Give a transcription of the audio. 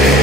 me